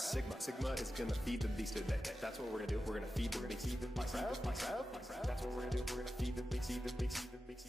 Sigma. Sigma is gonna feed the beast today. That's what we're gonna do. We're gonna feed the beast. Feed the beast. That's what we're gonna do. We're gonna feed the beast. Feed the beast. Feed the beast.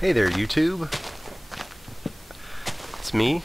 Hey there, YouTube. It's me,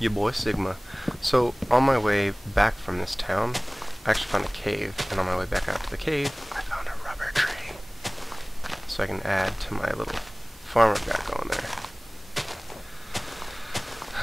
your boy Sigma. So, on my way back from this town, I actually found a cave, and on my way back out to the cave, I found a rubber tree. So I can add to my little farm I've got going there.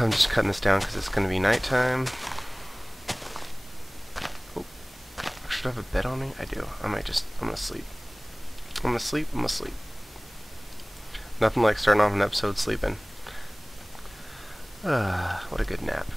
I'm just cutting this down because it's going to be nighttime. Oh, should I have a bed on me? I do. I might just, I'm going to sleep. I'm going to sleep, I'm going to sleep. Nothing like starting off an episode sleeping. Ah, what a good nap.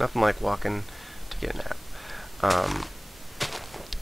Nothing like walking to get a nap. Um,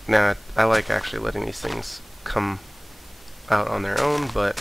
now, I like actually letting these things come out on their own, but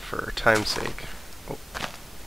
for time's sake, oh,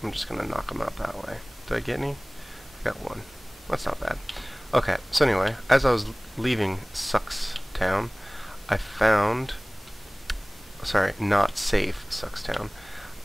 I'm just going to knock them out that way. Did I get any? I got one. That's not bad. Okay, so anyway, as I was leaving Sucks Town, I found sorry, not safe Sucks Town.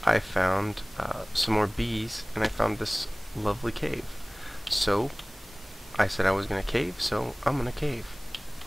I found uh, some more bees, and I found this lovely cave. So, I said I was going to cave, so I'm going to cave.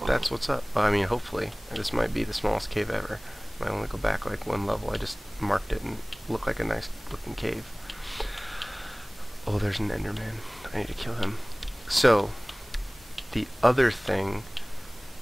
That's what's up. Well, I mean, hopefully. This might be the smallest cave ever. I only go back like one level. I just marked it and looked like a nice looking cave. Oh, there's an Enderman. I need to kill him. So, the other thing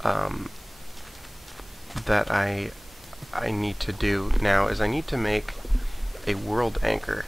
um, that I I need to do now is I need to make a world anchor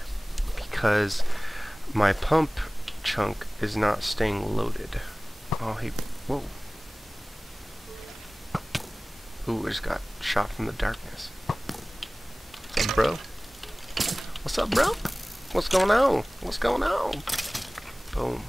because my pump chunk is not staying loaded. Oh, he... Whoa. Ooh, I just got shot from the darkness. What's up, bro? What's up, bro? What's going on? What's going on? Boom.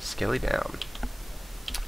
Skelly down.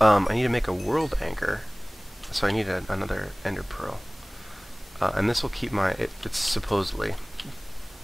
Um, I need to make a world anchor, so I need a, another ender pearl. Uh, and this will keep my, it, it's supposedly,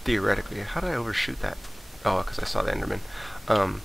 theoretically, how did I overshoot that? Oh, because I saw the Enderman. Um,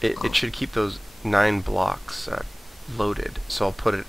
it, it should keep those nine blocks uh, loaded, so I'll put it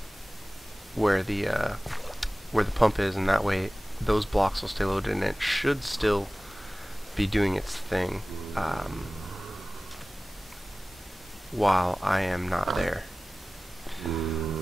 where the, uh, where the pump is, and that way those blocks will stay loaded, and it should still be doing its thing um, while I am not there.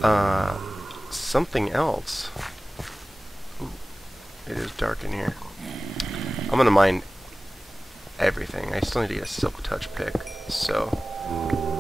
Uh, something else it is dark in here. I'm gonna mine everything. I still need to get a silk touch pick, so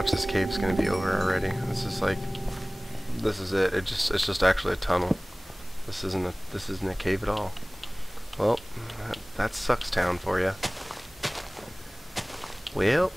watch this cave's gonna be over already. This is like this is it. It just it's just actually a tunnel. This isn't a this isn't a cave at all. Well, that, that sucks town for you. Well,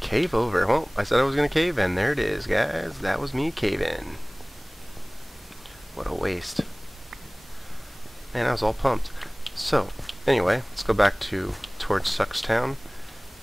cave over. Well, I said I was gonna cave in. There it is, guys. That was me caving. What a waste. Man, I was all pumped. So, anyway, let's go back to towards Suckstown,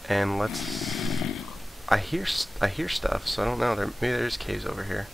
and let's. I hear I hear stuff, so I don't know. There maybe there's caves over here.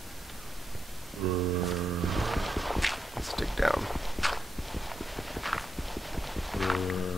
Hmm. Let's dig down. Hmm.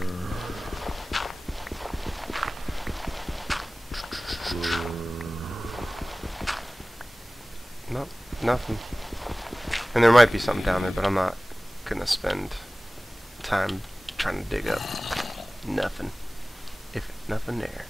Nope, nothing. And there might be something down there, but I'm not gonna spend time trying to dig up nothing. If nothing there.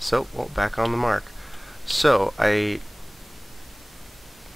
So, well, back on the mark. So, I...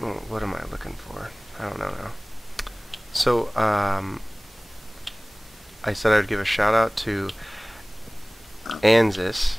Well, what am I looking for? I don't know now. So, um... I said I would give a shout out to Ansis.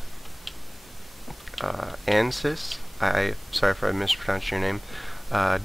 Uh, Ansis? I, sorry if I mispronounced your name. Uh,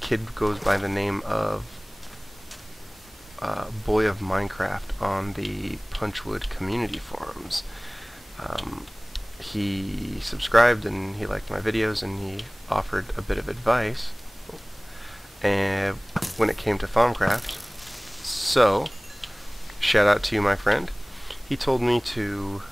kid goes by the name of uh, Boy of Minecraft on the Punchwood community forums. Um, he subscribed and he liked my videos and he offered a bit of advice and when it came to Thaumcraft. So, shout out to you, my friend. He told me to,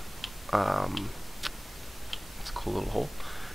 um, it's a cool little hole.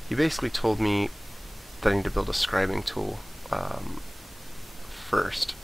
He basically told me that I need to build a scribing tool um, first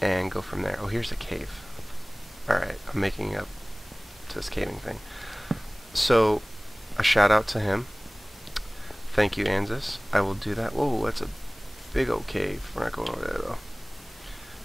and go from there. Oh, here's a cave. Alright, I'm making up this caving thing. So, a shout out to him. Thank you, Anzus. I will do that. Whoa, that's a big old cave. We're not going over there, though.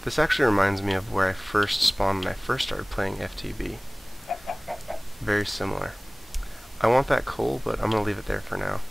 This actually reminds me of where I first spawned when I first started playing FTB. Very similar. I want that coal, but I'm going to leave it there for now.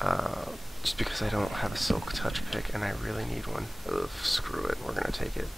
Uh, just because I don't have a silk touch pick, and I really need one. Ugh, screw it. We're going to take it.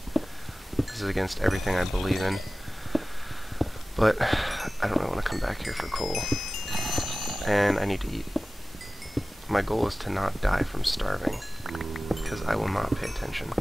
This is against everything I believe in. But I don't really want to come back here for coal. And I need to eat. My goal is to not die from starving. Because I will not pay attention.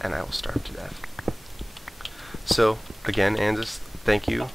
And I will starve to death. So, again, Anzus, thank you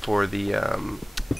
for the um,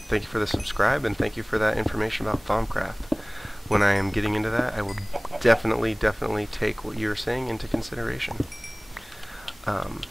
thank you for the subscribe and thank you for that information about Thaumcraft. When I am getting into that, I will definitely, definitely take what you're saying into consideration. Um,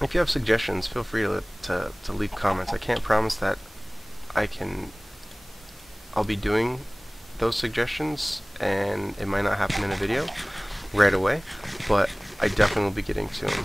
if you have suggestions, feel free to, to, to leave comments. I can't promise that I can, I'll be doing those suggestions and it might not happen in a video right away, but I definitely will be getting to them.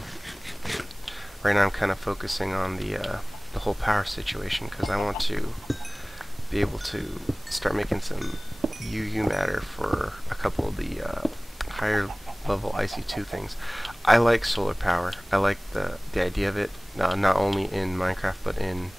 Right now I'm kind of focusing on the, uh, the whole power situation because I want to be able to start making some UU matter for a couple of the uh, higher level IC2 things. I like solar power. I like the, the idea of it, uh, not only in Minecraft but in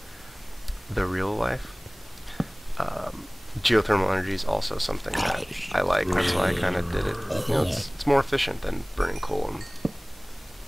the real life. Um, geothermal energy is also something that I like. That's why I kind of did it. You know, it's, it's more efficient than burning coal and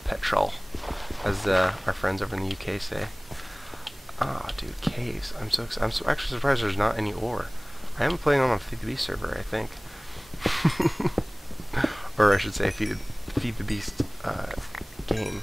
petrol, as uh, our friends over in the UK say. Ah, dude, caves. I'm so I'm so actually surprised there's not any ore. I am playing on a the server, I think. or I should say, Feed, Feed the Beast uh, game.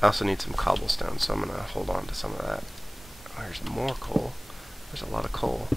I also need some cobblestone, so I'm going to hold on to some of that. Oh, there's more coal. There's a lot of coal.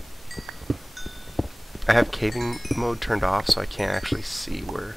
I have caving mode turned off, so I can't actually see where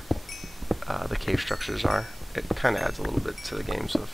uh, the cave structures are. It kind of adds a little bit to the games of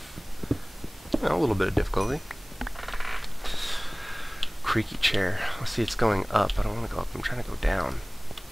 you know, a little bit of difficulty. Creaky chair. Let's see, it's going up. I don't want to go up. I'm trying to go down.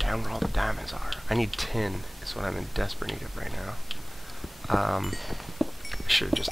Down where all the diamonds are. I need tin. Is what I'm in desperate need of right now. Um, I should have just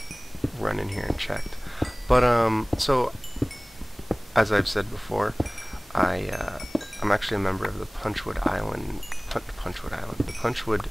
run in here and checked. But um, so as I've said before, I uh, I'm actually a member of the Punchwood Island Punchwood Island the Punchwood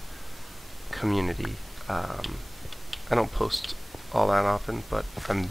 community. Um, I don't post all that often, but I'm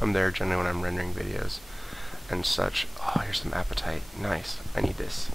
I'm there generally when I'm rendering videos and such. Oh, here's some apatite. Nice. I need this.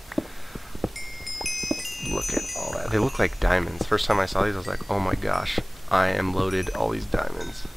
Look at all that. They look like diamonds. First time I saw these, I was like, oh my gosh, I am loaded all these diamonds.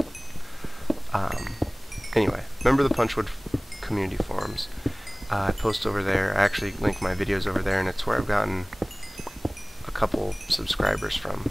Um, anyway, remember the Punchwood community forums. Uh, I post over there. I actually link my videos over there, and it's where I've gotten a couple subscribers from.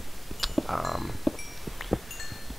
Um,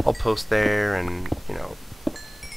I'll post there and, you know,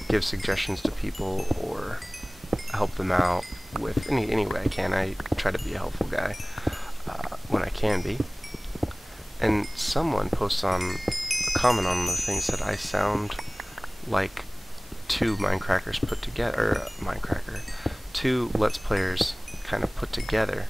give suggestions to people or help them out with any, any way I can. I try to be a helpful guy when I can be. And someone posts on a comment on the things that I sound like two Mindcrackers put together, or uh, Mindcracker, two Let's Players kind of put together.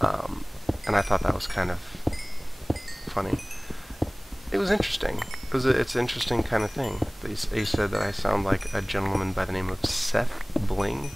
Um, and I thought that was kind of funny. It was interesting. It was a, it's an interesting kind of thing. They, they said that I sound like a gentleman by the name of Seth Bling,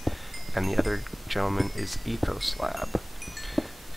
and the other gentleman is EthosLab.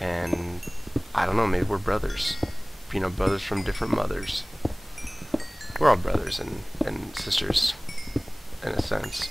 And I don't know, maybe we're brothers. You know, brothers from different mothers. We're all brothers and, and sisters, in a sense,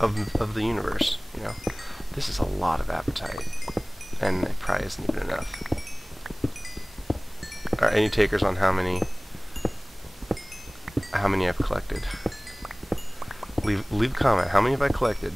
of, of the universe, you know. This is a lot of apatite, and it probably isn't even enough. Are any takers on how many how many I've collected. Leave leave a comment. How many have I collected?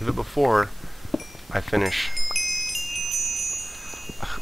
Leave it before I finish.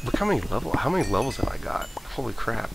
Look how many level. How many levels have I got? Holy crap!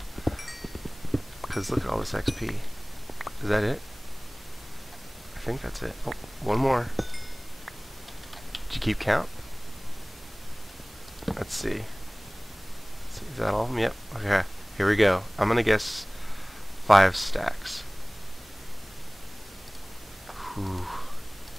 Because look at all this XP. Is that it? I think that's it. Oh, one more. Did you keep count? Let's see. Let's see. Is that all of them? Yep. Okay. Here we go. I'm gonna guess five stacks. Ooh.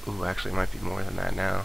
Ooh, actually it might be more than that now.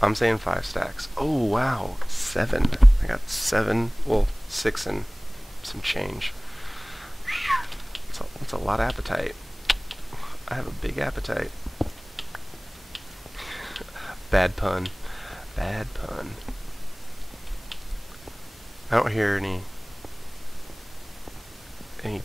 I'm saying five stacks. Oh, wow. Seven. I got seven. Well, six and some change. It's a, it's a lot of apatite. I have a big appetite. Bad pun. Bad pun. I don't hear any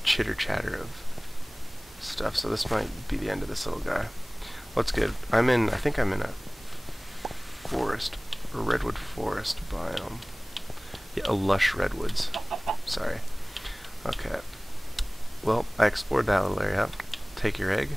chitter chatter of stuff. So this might be the end of this little guy. What's good? I'm in, I think I'm in a forest, or redwood forest biome. Yeah, a lush redwoods. Sorry. Okay. Well, I explored that little area. Take your egg.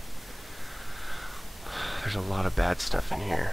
There's a lot of bad stuff in here.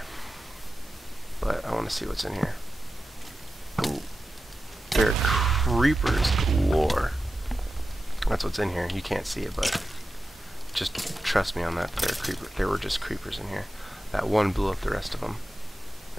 But I want to see what's in here. Ooh. There are creepers galore. That's what's in here. You can't see it, but just trust me on that. There, creeper there were just creepers in here. That one blew up the rest of them.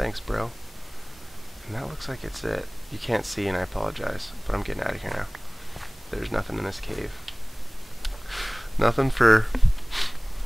Thanks, bro. And that looks like it's it. You can't see, and I apologize, but I'm getting out of here now. There's nothing in this cave. Nothing for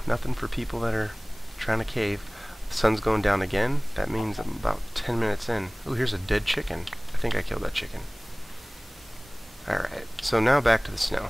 nothing for people that are trying to cave. The sun's going down again. That means I'm about 10 minutes in. Oh, here's a dead chicken. I think I killed that chicken. Alright, so now back to the snow.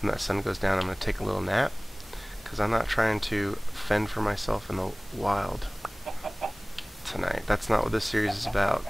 When that sun goes down, I'm going to take a little nap. Because I'm not trying to fend for myself in the wild tonight. That's not what this series is about.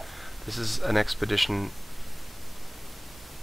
This is an expedition.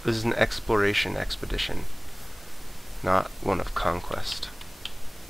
This is an exploration expedition. Not one of conquest.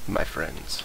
My friends.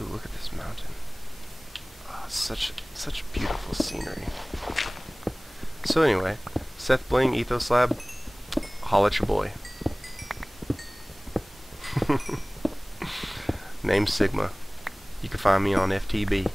Ooh, look at this mountain. Oh, such such beautiful scenery. So anyway, SethBling Ethos Lab, holla at your boy. Name Sigma. You can find me on FTB.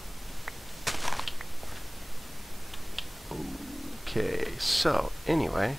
Okay, so anyway,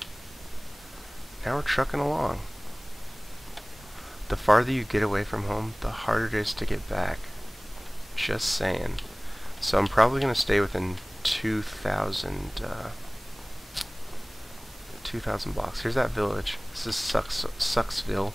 now we're trucking along. The farther you get away from home, the harder it is to get back. Just saying. So I'm probably going to stay within 2,000, uh, 2,000 blocks. Here's that village. This is Sucks, Sucksville.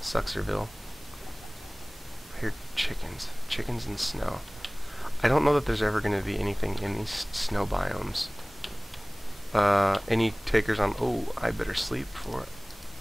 Suckserville. I hear chickens. Chickens and snow. I don't know that there's ever going to be anything in these snow biomes. Uh, any takers on... Oh, I better sleep for...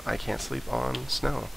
I can't sleep on snow.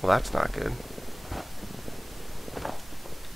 Well, that's not good.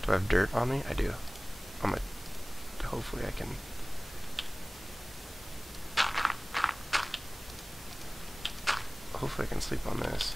Do I have dirt on me? I do. I'm a... Hopefully I can... Hopefully I can sleep on this.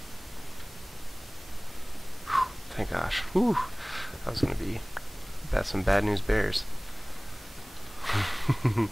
Thank gosh. Whew. That was going to be bad, some bad news bears.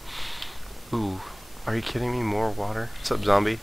Ooh. Are you kidding me? More water? What's up, zombie?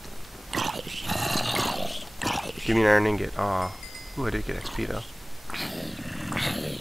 Give me an iron ingot. Aw. Ooh, I did get XP, though.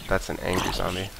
That's an angry zombie.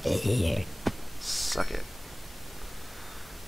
Suck it.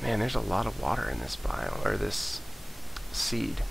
Man, there's a lot of water in this bio, or this seed.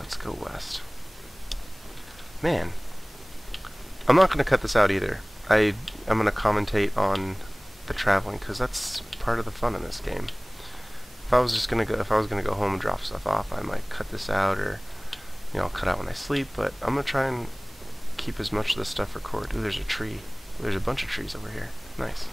Let's go west. Man. I'm not going to cut this out either. I, I'm going to commentate on the traveling, because that's part of the fun in this game. If I was just going to go, if I was going to go home and drop stuff off, I might cut this out, or you know, cut out when I sleep, but I'm going to try and keep as much of this stuff recorded. Ooh, there's a tree. There's a bunch of trees over here. Nice.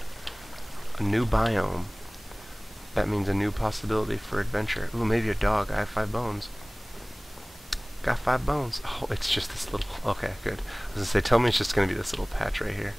A new biome. That means a new possibility for adventure. Ooh, maybe a dog. I have five bones. Got five bones. Oh, it's just this little... Okay, good. I was going to say, tell me it's just going to be this little patch right here.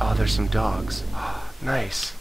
Oh, there's some dogs. nice.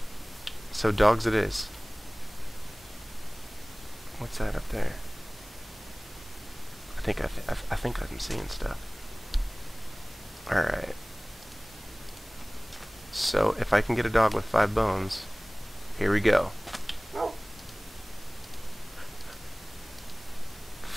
So dogs it is. What's that up there? I think I, th I think I'm seeing stuff. All right. So if I can get a dog with five bones, here we go.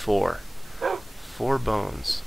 Four. Four bones.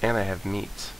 And I have meat.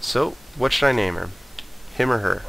So, what should I name her? Him or her?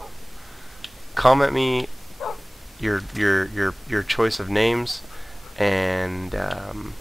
Comment me your your your your choice of names and um,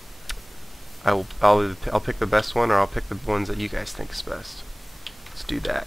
I will I'll I'll pick the best one or I'll pick the ones that you guys think is best. Let's do that.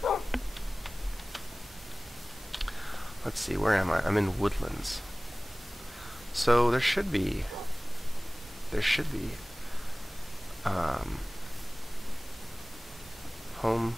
Let's see, where am I? I'm in Woodlands. So there should be there should be um, home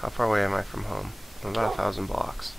how far away am I from home? I'm about a thousand blocks.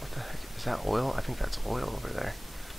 What the heck? Is that oil? I think that's oil over there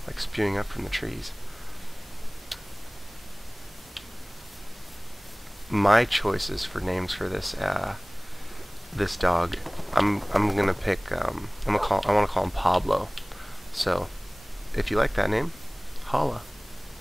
like spewing up from the trees. My choices for names for this uh, this dog. I'm I'm gonna pick. Um, I'm gonna call. I want to call him Pablo. So, if you like that name, holla.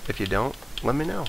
If you don't, let me know.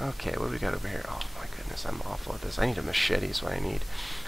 Okay, what do we got over here? Oh my goodness, I'm awful at this. I need a machete is what I need.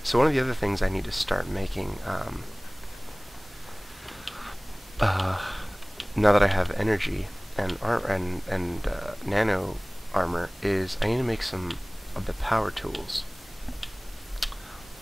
So one of the other things I need to start making, um, uh, now that I have energy and and and uh, nano armor, is I need to make some of the power tools,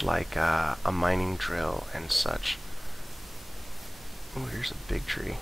like uh, a mining drill and such. Oh, here's a big tree.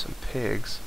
Some pigs.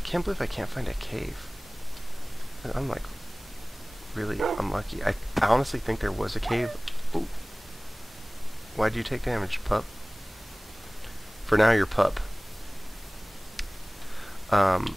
I can't believe I can't find a cave. I'm like really unlucky. I, I honestly think there was a cave. Ooh. Why did you take damage, pup? For now, you're pup. Um,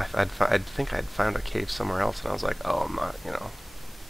I, I'd, I'd think I'd found a cave somewhere else, and I was like, oh, I'm not, you know,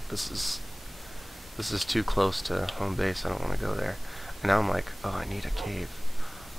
this is, this is too close to home base, I don't want to go there. And now I'm like, oh, I need a cave.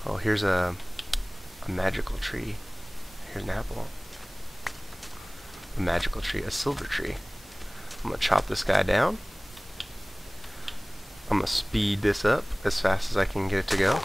Oh, here's a, a magical tree. Here's an apple a magical tree, a silver tree. I'm going to chop this guy down. I'm going to speed this up as fast as I can get it to go.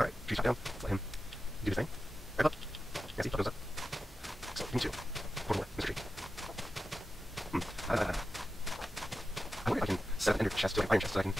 Alright, tree down. Let him do the thing. Right up. Yeah, see, goes up. So, me two. Mr. Hmm. Uh, I wonder if I can set up an ender chest to like iron chest so I can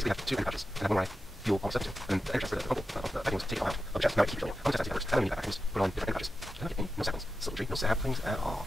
basically have two ender pouches and have one where I fuel all stuff to. And the ender chest for the humble, uh, the, think it was take out of the. Now keep drilling. I'm just testing first. I don't need. I just put on different ender pouches. Did I get any? No saplings. Silver tree, no saplings at all.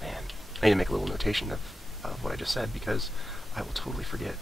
Man, I need to make a little notation of, of what I just said because I will totally forget.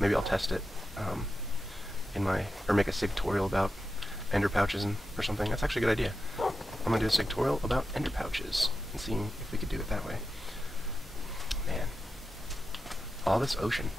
Maybe I'll test it um, in my, or make a sig tutorial about ender pouches and, or something. That's actually a good idea. I'm going to do a sig tutorial about ender pouches and seeing if we could do it that way. Man. All this ocean.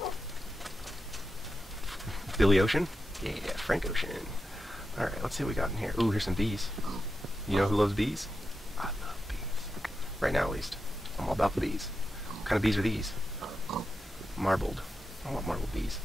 Billy Ocean? Yeah, Frank Ocean. Alright, let's see what we got in here. Ooh, here's some bees. You know who loves bees? I love bees. Right now, at least. I'm all about the bees. What kind of bees are these? Marbled. I want marbled bees.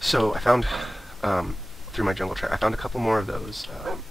So, I found, um, through my jungle track, I found a couple more of those um,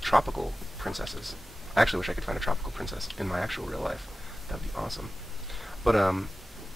tropical princesses. I actually wish I could find a tropical princess in my actual real life. That would be awesome. But, um,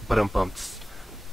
but um bumps.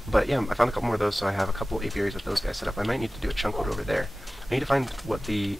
But yeah, I found a couple more of those, so I have a couple apiaries with those guys set up. I might need to do a chunk load over there. I need to find what the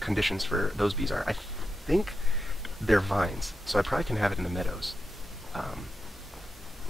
conditions for those bees are. I think they're vines, so I probably can have it in the meadows. Um,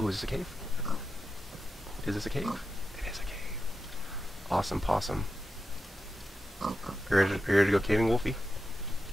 ooh, is this a cave? Is this a cave? It is a cave. Awesome possum. Are you ready to, to go caving, Wolfie?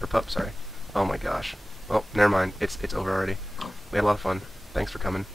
Or pup, sorry. Oh my gosh. Well, never mind. It's it's over already. We had a lot of fun. Thanks for coming.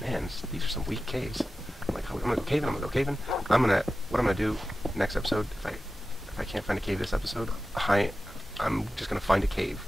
Man, these are some weak caves. I'm like, I'm gonna go caving. I'm gonna go caving. I'm gonna. What I'm gonna do next episode, if I if I can't find a cave this episode, I I'm just gonna find a cave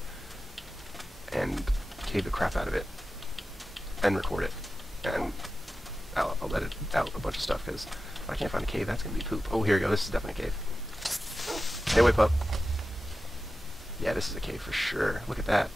and cave the crap out of it and record it and I'll, I'll edit out a bunch of stuff because if I can't find a cave, that's gonna be poop. Oh, here we go. This is definitely a cave. Stay away, pup. Yeah, this is a cave for sure. Look at that.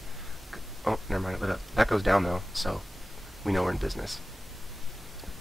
Oh, never mind, it lit up. That goes down, though, so we know we're in business.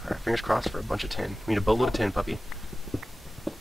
Alright, fingers crossed for a bunch of tin. We need a boatload of tin, puppy.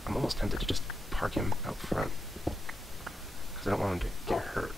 I'm almost tempted to just park him out front. Because I don't want him to get hurt.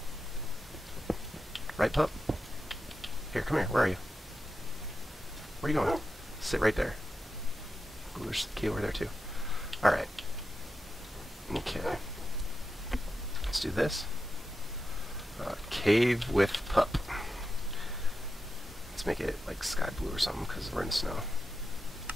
Right, pup? Here, come here. Where are you? Where are you going? Sit right there. Ooh, there's the key over there, too. Alright. Okay. Let's do this. Uh, cave with pup. Let's make it like sky blue or something because we're in the snow.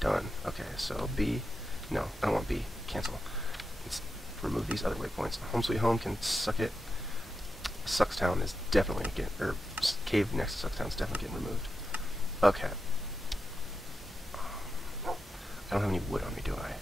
Done. Okay, so B. No, I don't want B. Cancel. Let's remove these other waypoints. Home Sweet Home can suck it. Suckstown is definitely getting, or cave next to Suckstown is definitely getting removed. Okay. I don't have any wood on me, do I?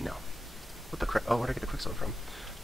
No. What the crap? Oh, where'd I get the quicksilver from?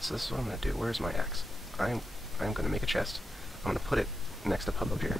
So this is what I'm to do. Where's my axe? I'm, I'm to make a chest. I'm to put it next to Pub up here.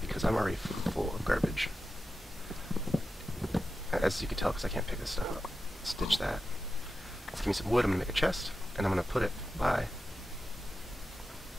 Because I'm already full of garbage. As you can tell, because I can't pick this stuff up. Stitch that. Let's give me some wood. I'm going to make a chest. And I'm going to put it by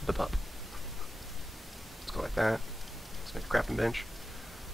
the pup. Let's go like that. Let's make a crafting bench.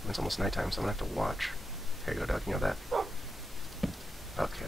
It's almost nighttime, so I'm going to have to watch. Here you go, Doug. You know that. Okay.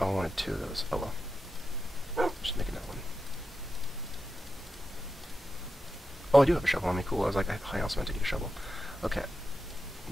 Oh. I wanted two of those. Oh well. Just making that one. Oh, I do have a shovel on me. Cool. I was like, I, I also meant to get a shovel. Okay.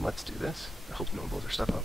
Let's do this. I hope no one blows their stuff up.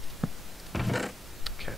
Okay.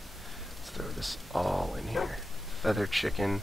Let's throw this all in here. Feather chicken.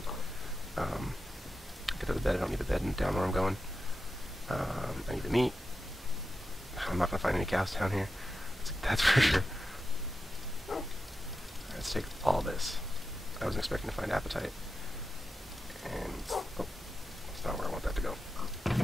Um, get to the bed. I don't need the bed down where I'm going. Um, I need the meat. I'm not going to find any cows down here. That's for sure. Let's take all this. I wasn't expecting to find apatite. And, oh, that's not where I want that to go.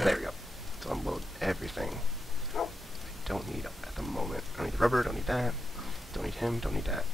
There we go. So unload everything. I don't need at the moment. I don't need the rubber, don't need that. Don't need him, don't need that.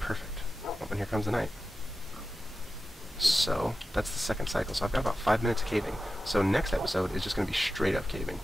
Perfect. Oh, and here comes the night. So, that's the second cycle. So I've got about five minutes of caving. So next episode is just going to be straight up caving.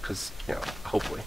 Because, you know, hopefully.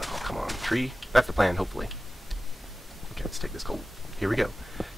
Oh, come on. Tree? That's the plan, hopefully. Okay, let's take this coal. Here we go.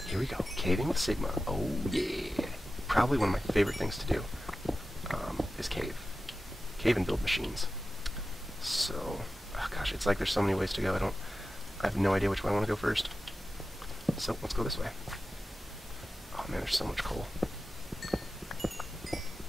Here we go. Caving with Sigma. Oh, yeah. Probably one of my favorite things to do um, is cave. Cave and build machines. So, oh gosh, it's like there's so many ways to go. I don't, I have no idea which way I want to go first. So, let's go this way. Oh man, there's so much coal.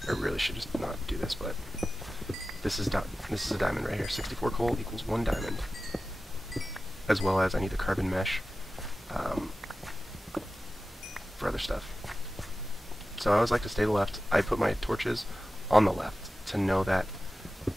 I really should just not do this, but this is this is a diamond right here. 64 coal equals one diamond. As well as I need the carbon mesh um, for other stuff. So I always like to stay to the left. I put my torches on the left to know that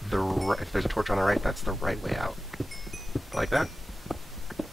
the if there's a torch on the right, that's the right way out. Like that?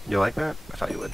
You like that? I thought you would.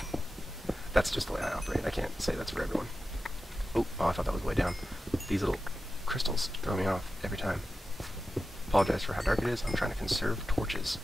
That's just the way I operate. I can't say that's for everyone. Oh, oh I thought that was the way down. These little crystals throw me off every time. Apologize for how dark it is. I'm trying to conserve torches.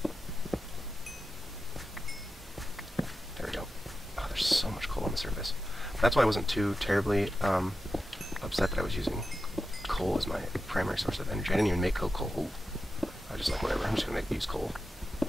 There we go. Oh, there's so much coal on the surface. That's why I wasn't too terribly um, upset that I was using coal as my primary source of energy. I didn't even make coal coal. Ooh. I just like whatever. I'm just gonna make use coal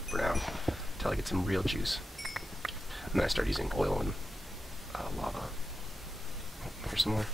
for now until I get some real juice. And then I start using oil and uh, lava. Here's some more.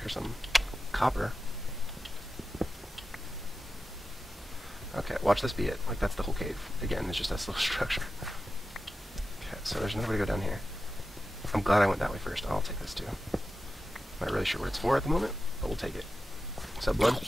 Here's some copper. Okay, watch this be it. Like, that's the whole cave. Again, it's just this little structure. Okay, so there's another way to go down here. I'm glad I went that way first. I'll take this too. Not really sure what it's for at the moment, but we'll take it. What's up, blood?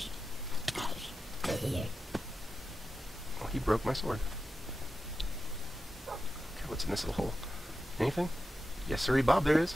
Oh, he broke my sword. Okay, what's in this little hole? Anything? Yes, sirree, Bob, there is.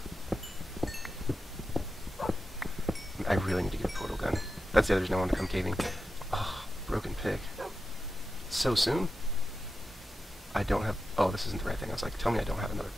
I really need to get a portal gun. That's the other reason I wanted to come caving. Oh, broken pick. So soon? I don't have... Oh, this isn't the right thing. I was like, tell me I don't have another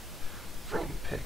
freaking pick.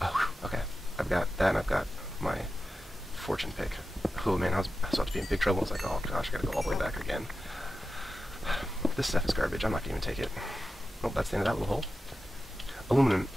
Oh, okay. I've got that, and I've got my fortune pick. Oh man, I was, I was about to be in big trouble. I was like, oh gosh, I gotta go all the way back again. This stuff is garbage. I'm not gonna even take it. Oh, that's the end of that little hole. Aluminum,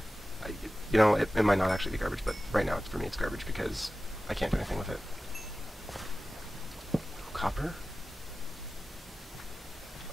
I, you know, it, it might not actually be garbage, but right now, for me, it's garbage because I can't do anything with it. Copper?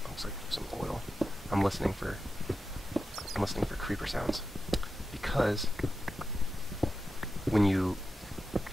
Looks like some oil. I'm listening for, I'm listening for creeper sounds because when you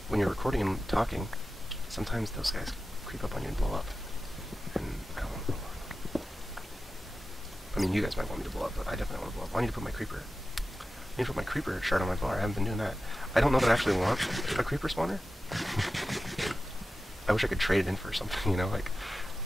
when you're recording and talking, sometimes those guys creep up on you and blow up. And I don't want to blow up. I mean, you guys might want me to blow up, but I definitely want to blow up. I need to put my creeper. I need to put my creeper shard on my bar. I haven't been doing that. I don't know that I actually want a creeper spawner. I wish I could trade it in for something, you know, like,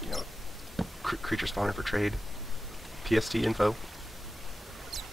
you know, cr creature spawner for trade. PST info.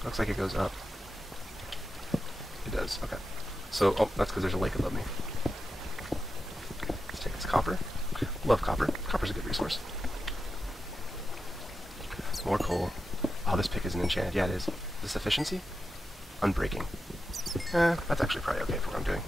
Looks like it goes up. It does, okay. So, oh, that's because there's a lake above me. Let's take this copper. Love copper. Copper's a good resource. More coal. Oh, this pick isn't enchanted. Yeah, it is. This efficiency? Unbreaking. Eh, that's actually probably okay for what I'm doing.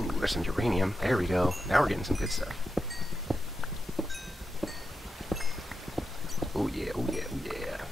Ooh, there's some uranium. There we go. Now we're getting some good stuff. Oh yeah, oh yeah, oh yeah.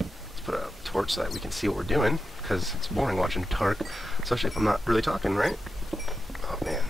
Let's put a torch so that we can see what we're doing, because it's boring watching dark, especially if I'm not really talking, right? Oh man.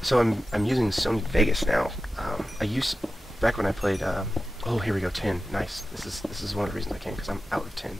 So I'm I'm using Sony Vegas now. Um, I used back when I played. Um, oh, here we go, 10, Nice. This is this is one of the reasons I came because I'm out of tin.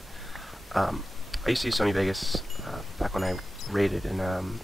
Um, I used to use Sony Vegas uh, back when I raided in um,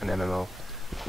an MMO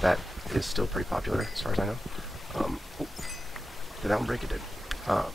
that is still pretty popular as far as I know. Um, Did that one break? It did. Uh,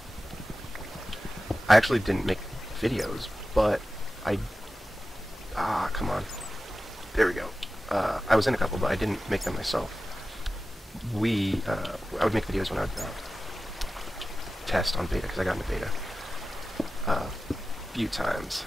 I actually didn't make videos, but I... Ah, come on. There we go. Uh, I was in a couple, but I didn't make them myself. We, uh, I would make videos when I would uh, test on beta, because I got into beta uh, a few times.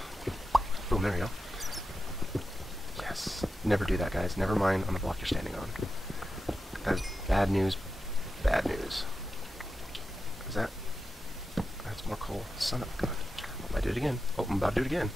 Boom, there we go. Yes. Never do that, guys. Never mind on the block you're standing on. That is bad news. Bad news. Is that... That's more coal. Son of a gun. I did it again. Oh, I'm about to do it again.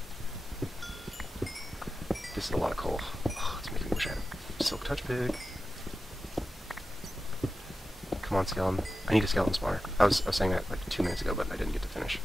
This is a lot of coal. Oh, it's making me wish I had a silk touch pig. Come on, skeleton. I need a skeleton spawner. I was, I was saying that like two minutes ago, but I didn't get to finish.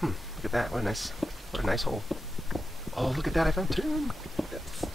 Hmm, look at that. What a nice, what a nice hole. Oh, look at that. I found tin. Yes.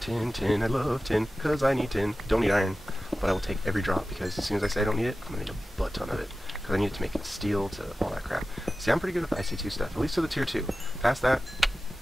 Tin, tin. I love tin, because I need tin. Don't need iron, but I will take every drop, because as soon as I say I don't need it, I'm to need butt ton of it. Because I need it to make it steel to all that crap. See, I'm pretty good with IC2 stuff, at least to the tier 2. Past that,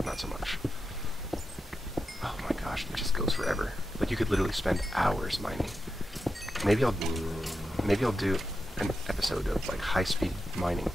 not so much. Oh my gosh, it just goes forever. Like, you could literally spend hours mining. Maybe I'll, maybe I'll do an episode of, like, high-speed mining.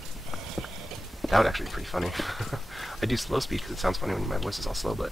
That would actually be pretty funny. I do slow speed because it sounds funny when my voice is all slow, but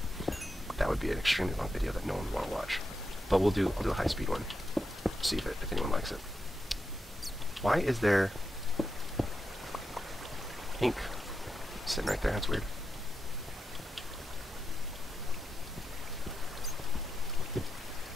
that would be an extremely long video that no one would want to watch. But we'll do, I'll do a high speed one. See if it, if anyone likes it. Why is there ink sitting right there? That's weird.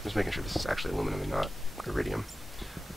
Just making sure this is actually aluminum and not iridium.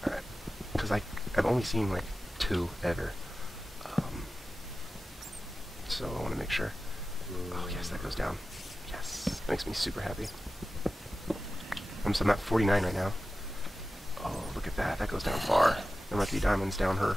Alright. Because I've only seen like two ever. Um, so I want to make sure. Oh yes, that goes down. Yes, that makes me super happy. I'm, so I'm at 49 right now. Oh, look at that. That goes down far. There might be diamonds down her.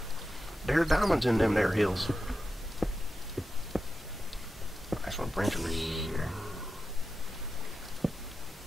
There are diamonds in them there hills. I just want to branch over here.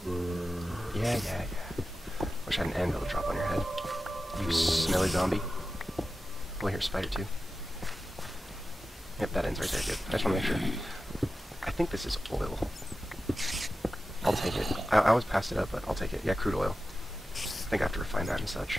Mm. Yeah, yeah, yeah. Wish I had an anvil to drop on your head. You smelly zombie. Oh, here's spider too. Yep, that ends right there, good. I just want to make sure. I think this is oil. I'll take it. I, I always passed it up, but I'll take it. Yeah, crude oil. I think I have to refine that and such.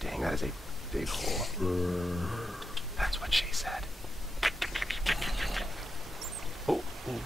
Dang, that is a big hole. That's what she said. Oh, ooh.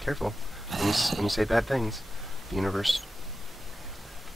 careful. When you, when you say bad things, the universe,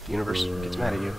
the universe gets mad at you.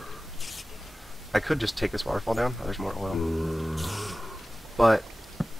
I could just take this waterfall down. Oh, there's more oil. But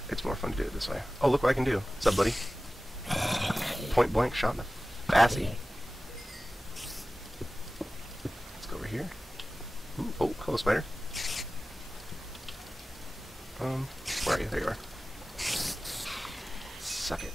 it's more fun to do it this way. Oh, look what I can do. What's up, buddy? Point blank shot in the fassy. Let's go over here. Ooh, oh, hello, spider. Um, where are you? There you are. Suck it.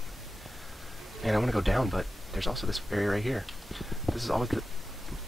Man, I want to go down, but there's also this area right here. This is always the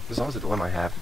this is always the dilemma I have.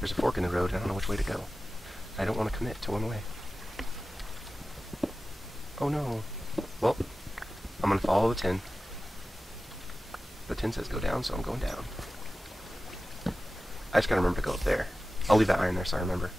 There's a fork in the road, and I don't know which way to go. I don't want to commit to one way. Oh no. Well, I'm gonna follow the tin. The tin says go down, so I'm going down. I just gotta remember to go up there. I'll leave that iron there so I remember.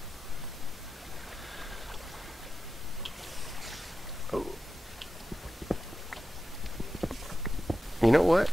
Oh. You know what?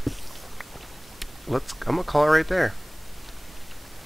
Let's. I'm gonna call it right there.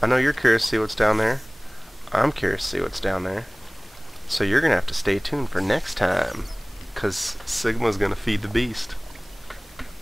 I know you're curious to see what's down there. I'm curious to see what's down there. So you're gonna have to stay tuned for next time. Cause Sigma's gonna feed the beast.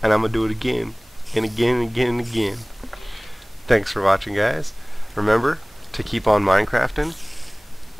And I'm gonna do it again. And again and again and again. Thanks for watching guys. Remember to keep on Minecrafting.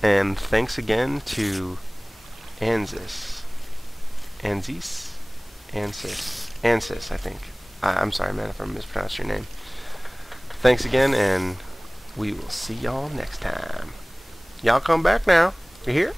And thanks again to Ansis. Ansis? Ansis. Ansis, I think. I I'm sorry man if I mispronounced your name. Thanks again and we will see y'all next time. Y'all come back now. You hear?